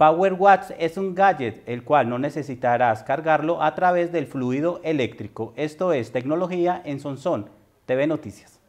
PowerWatch es un gadget el cual no necesitarás cargarlo a través del fluido eléctrico. Esto es tecnología en Sonson TV Noticias.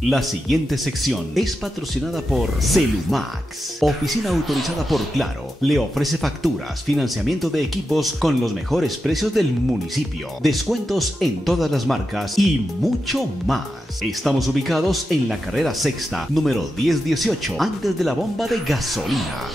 La siguiente sección es patrocinada por Celumax, oficina autorizada por Claro. Le ofrece facturas, financiamiento de equipos con los mejores precios del municipio, descuentos en todas las marcas y mucho más. Estamos ubicados en la carrera sexta, número 1018, antes de la bomba de gasolina.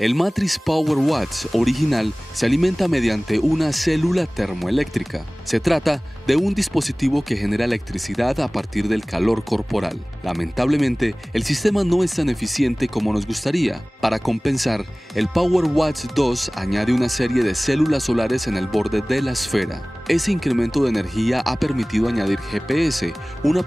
El Matrix Power Watts original se alimenta mediante una célula termoeléctrica. Se trata de un dispositivo que genera electricidad a partir del calor corporal. Lamentablemente, el sistema no es tan eficiente como nos gustaría. Para compensar, el Power Watts 2 añade una serie de células solares en el borde de la esfera. Ese incremento de energía ha permitido añadir GPS, una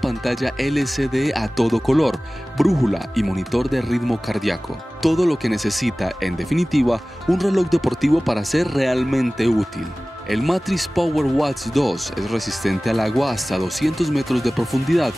pantalla LCD a todo color, brújula y monitor de ritmo cardíaco. Todo lo que necesita, en definitiva, un reloj deportivo para ser realmente útil. El Matrix Power Watts 2 es resistente al agua hasta 200 metros de profundidad,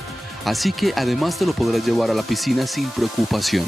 así que además te lo podrás llevar a la piscina sin preocupación.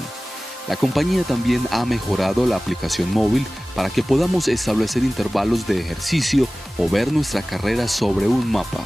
La compañía también ha mejorado la aplicación móvil para que podamos establecer intervalos de ejercicio o ver nuestra carrera sobre un mapa.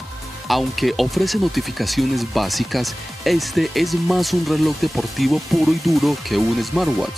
Aunque ofrece notificaciones básicas, este es más un reloj deportivo puro y duro que un smartwatch.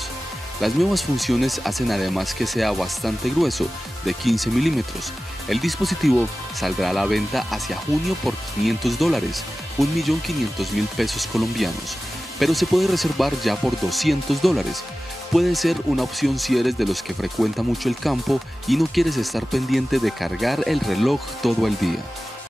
Las nuevas funciones hacen además que sea bastante grueso, de 15 milímetros. El dispositivo saldrá a la venta hacia junio por 500 dólares, 1.500.000 pesos colombianos, pero se puede reservar ya por 200 dólares. Puede ser una opción si eres de los que frecuenta mucho el campo y no quieres estar pendiente de cargar el reloj todo el día.